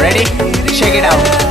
Ready, Check it out.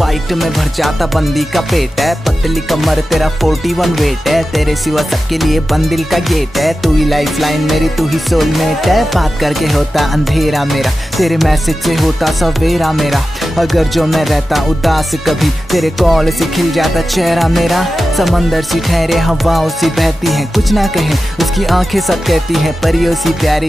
Night में भर जाता बंदी का पेट है। पतली कमर तेरा 41 वेट है। तेरे सिवा सबके लिए बंदिल का गेट है। तू ही लाइफ लाइन मेरी तू ही सोलमेट है। बात करके होता अंधेरा मेरा। तेरे मैसेज से होता सवेरा मेरा। अगर जो मैं रहता उदास कभी, तेरे कॉल से खिल जाता चेहरा मेरा। समंदर सी ठहरे हवाओं सी बहती हैं। कुछ ना कहे, उसकी आँखें सब कहती हैं, परियों सी प्यारी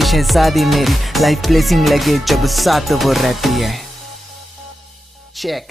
शहजादी मेरी। लाइफ प्लेसिंग लगे जब साथ वो रहती है। चेक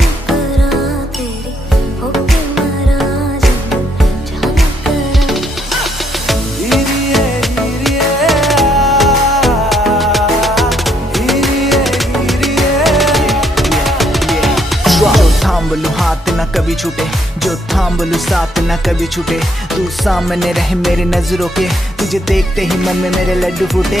हाथ ना कभी छूटे। जो थाम बोलू साथ ना कभी छूटे। तू सामने रहे मेरे नज़रों के। तुझे देखते ही मन में मेरे लड्डू फूटे।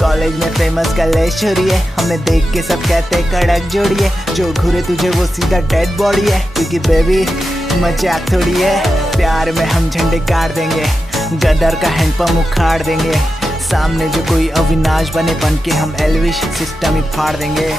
कॉलेज में फ़ेमस कलेश हो रही है हमें देख के सब कहते कड़क जोड़ी है जो घुरे तुझे, वो सीधा डेड बॉडी है। क्योंकि बेबी मज़ाक थोड़ी है। प्यार में हम झंडे काट देंगे। गदर का हैंडपम्प उखाड़ देंगे। सामने जो कोई अविनाश बने, बन के हम एलविश सिस्टम ही फाड़ देंगे।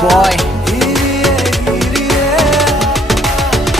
boy.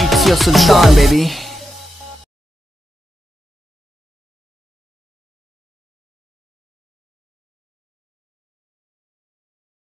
It's your sultan, baby.